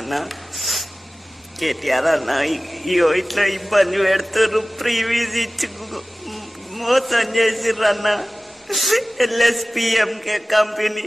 అన్న కేటీఆర్ అన్న ఇగో ఇట్లా ఇబ్బంది పెడుతుర్రు ప్రీవీస్ ఇచ్చి మోసం చేసిర్రు అన్న. LSPMK company.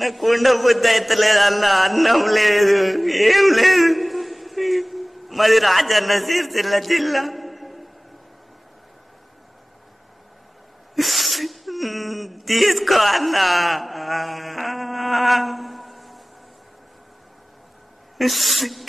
నాకు ఉండబుద్ధి అవుతలేదు అన్న అన్నం లేదు ఏం లేదు. మాది రాజన్న సిరిసిల్ల జిల్లా. తీసుకో అన్నా.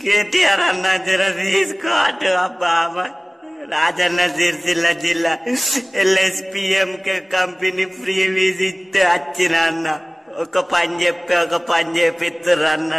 కేటీఆర్ అన్న జర తీసుకో బాబా రాజన్న సిరిసిల్ల జిల్లా ఎల్ఎస్పిఎం కంపెనీ ఫ్రీ వీజ్ ఇస్తే వచ్చిన అన్న. ఒక పని చెప్పి ఒక పని చేపిస్తుర్రు అన్న.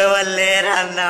ఎవరు లేరన్న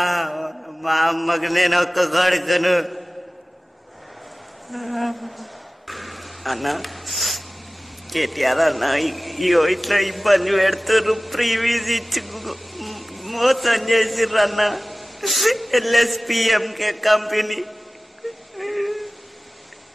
మా అమ్మకు నేను ఒక్క కొడుకును. అన్నా కేటీఆర్ అన్న ఇగో ఇట్లా ఇబ్బంది పెడుతుర్రు ప్రీవీస్ ఇచ్చి మోసం చేసిర్రు అన్న. LSPMK company.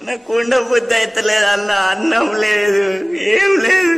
నాకు ఉండబుద్ధి అవుతలేదు అన్న అన్నం లేదు ఏం లేదు.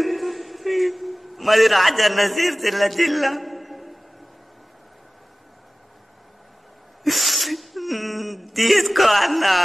మాది రాజన్న సిరిసిల్ల జిల్లా. తీసుకో అన్నా.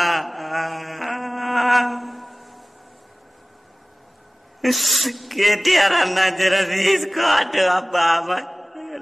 కేటీఆర్ అన్న జర తీసుకో అటు బాబా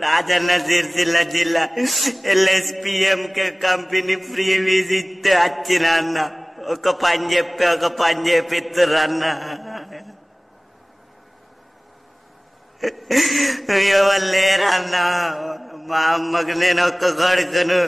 రాజన్న సిరిసిల్ల జిల్లా ఎల్ఎస్పిఎంకే కంపెనీ ఫ్రీ వీజ్ ఇస్తే వచ్చిన అన్న. ఒక పని చెప్పి ఒక పని చేపిస్తుర్రు అన్న. ఎవరు లేరన్న మా అమ్మకు నేను ఒక్క కొడుకును.